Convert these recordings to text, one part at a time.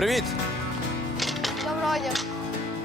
Привіт! Доброго дня.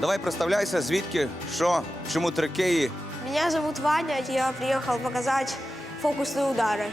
Давай представляйся, звідки, що, чому трикеї. Меня зовут Ваня. Я приехал показать фокусные удары.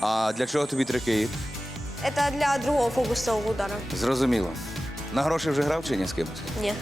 А для чого тобі трикеї? Это для другого фокусного удара. Зрозуміло. На гроші вже грав чи ні з кимось? Нет.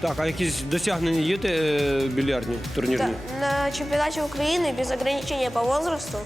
Так, а якісь досягнення є е, більярдні, турнірні? Да, на чемпионате Украины без ограничения по возрасту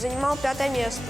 занимал пятое место.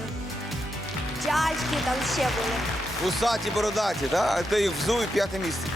Дядьки там все были. Усаті, бородаті, да? а ти їх взув і п'яте місце.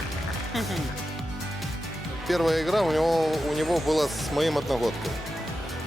Первая игра у него, у него была с моим одногодком.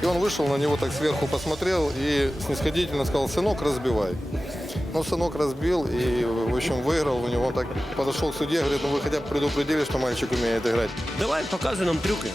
И он вышел на него так сверху посмотрел и снисходительно сказал, сынок, разбивай. Ну, сынок разбил и, в общем, выиграл у него. Он так подошел к судье, говорит, ну вы хотя бы предупредили, что мальчик умеет играть. Давай показуй нам трюки.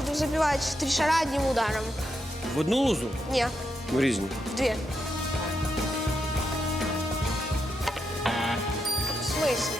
буду забивать три шара одним ударом. В одну лузу? Не, В різні. в две. В смысле?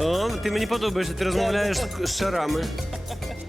О, ти мені подобаєшся, ти розмовляєш з- з шарами.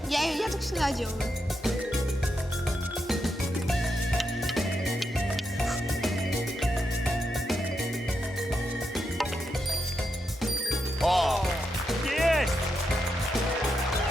Я, я так всегда делаю.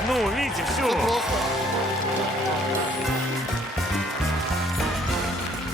Ну, видите, все.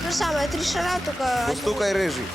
То же самое, три шара, только... одним Постукай рижий.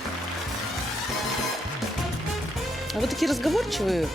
А вы такие разговорчивые.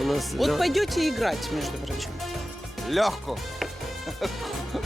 У нас Вот да. пойдете играть, между прочим. Легко.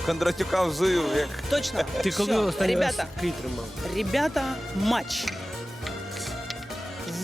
Кондратюка взую, як Точно. Ти коли Всё, останній Ребята, раз кий тримав? ребята, матч.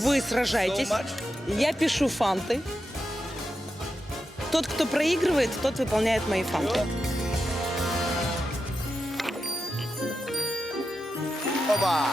Вы сражаетесь. Я пишу фанты. Тот, кто проигрывает, тот выполняет мои фанты. Оба!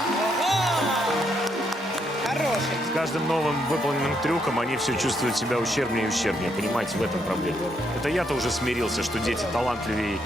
Хороший. С каждым новым выполненным трюком они все чувствуют себя ущербнее и ущербнее. Понимаете, в этом проблема. Это я-то уже смирился, что дети талантливее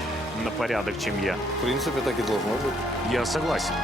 на порядок, чем я. В принципе, так и должно быть. Я согласен.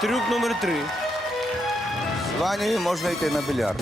Трюк номер три. З Ванею можна йти на більярд.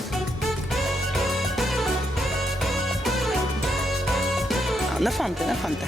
А, На фанты, на фанты.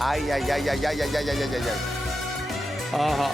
Ай-яй-яй-яй-яй-яй-яй-яй-яй. Ага.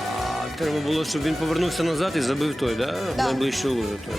Треба було, щоб він повернувся назад і забив той, да? Да. Найближчу лузу. той.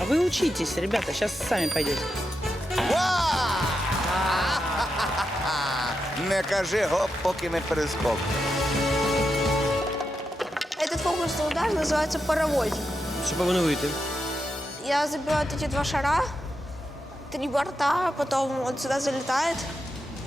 А вы учитесь, ребята, сейчас сами пойдете. Не кажи гоп, поки не перескок. Этот фокусный удар называется паровозик. Щоб воно вийти. Я забиваю вот эти два шара, три борта, потом он сюда залетает,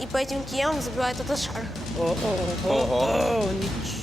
и по этим киям забивает этот шар. О, нич-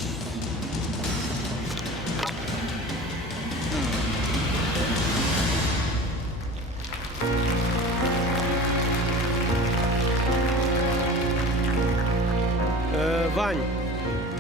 Е, Вань,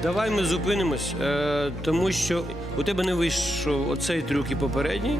давай ми зупинимось, е, тому що у тебе не вийшов оцей трюк і попередній.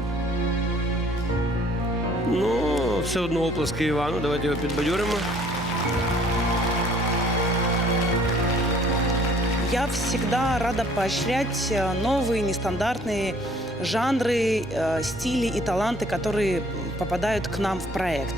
Ну, все одно оплески Івану, давайте його підбадьоримо. Я всегда рада поощрять э, новые, нестандартные жанры, э, стили и таланты, которые попадают к нам в проект.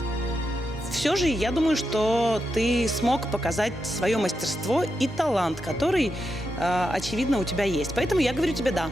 Все же я думаю, что ты смог показать свое мастерство и талант, который, э, очевидно, у тебя есть. Поэтому я говорю тебе да.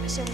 Спасибо.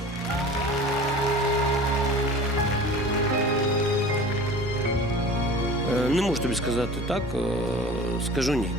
Не можу тобі сказати так, е, скажу ні.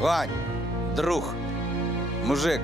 Вань, друг, мужик.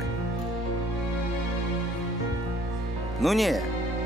Ну ні,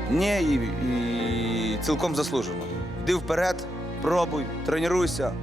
ні, і, і цілком заслужено. Йди вперед, пробуй, тренуйся.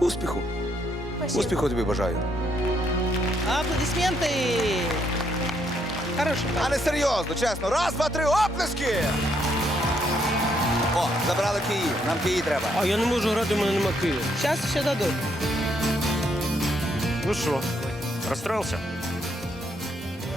Успіху. Спасибо. Успіху тобі бажаю. Аплодисменты! Хороший А не серйозно, чесно. Раз, два, три, оплески! О, забрали Київ. Нам Київ треба. А я не можу грати, у мене нема київ. Сейчас все дадут. Ну что, расстроился?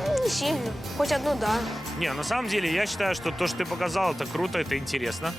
Ну, Не сильно. Хоть одну, да. Не, на самом деле, я считаю, что то, что ты показал, это круто, это интересно.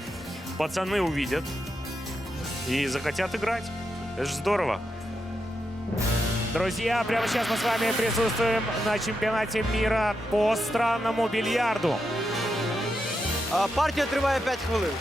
Пацаны увидят и захотят играть. Это же здорово. Друзья, прямо сейчас мы с вами присутствуем на чемпионате мира по странному бильярду. А партія триває 5 хвилин.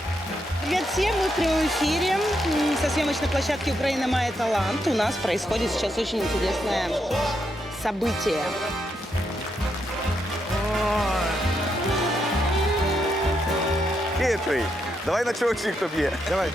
Привет всем, мы в прямом эфире м, со съемочной площадки «Украина Мая Талант». У нас происходит сейчас очень интересное событие. Хитрий. Давай на чувачі, хто б'є. Давай.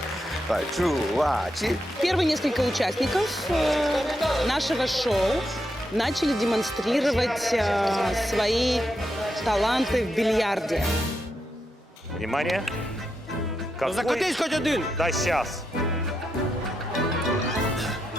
Давай, чувачі. Первые несколько участников э, нашего шоу начали демонстрировать э, свои таланты в бильярде. Внимание. Какой- Закотись хоч один. Да, сейчас.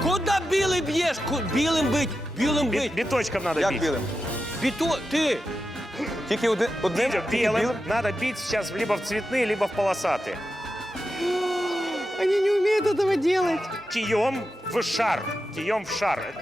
Куди білий б'єш? Ку- Білим бить, білим бить. Биточком надо Як бить. білим? Біто, ти. Тільки один. одним? Видите, Тільки белым. Надо бить сейчас либо в цветные, либо в полосатые. Они не умеют этого делать. Кием в шар. Кием в шар.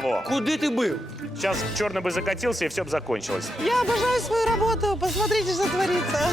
Браво! Куди ти бив? Сейчас черный бы закатился, и все бы закончилось. Я обожаю свою работу. Посмотрите, что творится.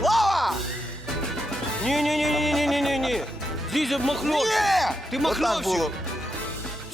Слава! Ні, ні, ні, ні, ні, ні, ні, ні. Зізя махнув. Ні! Ти Отак махнувся. було.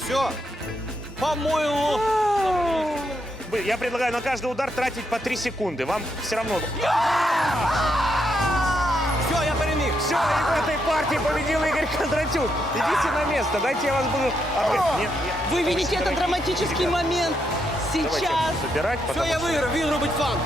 Все. По-моєму. Вы- Я предлагаю на каждый удар тратить по 3 секунды. Вам все равно... Все, я переміг. Все, и в этой партии победил Игорь Кондратюк. Идите на место, дайте я вас буду... отбыть. Нет, нет. Вы видите этот Давайте, драматический ребят, момент Давайте сейчас. собирать, Все, потому я что- виграв, він робить фан.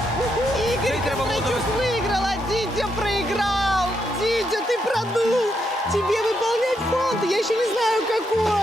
Игорь Ты треба было Кондратюк выиграл, а Дидя проиграл. Дидя, ты продул. Тебе выполнять фонд, я еще не знаю какой.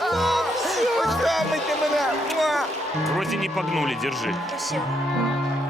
Ну, все. Потягнете мене! Муа! Вроде не погнули, держи. Спасибо.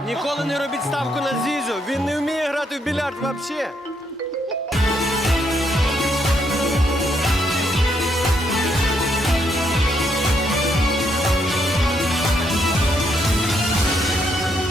Ніколи не робіть ставку на Зізю. Він не вміє грати в більярд взагалі.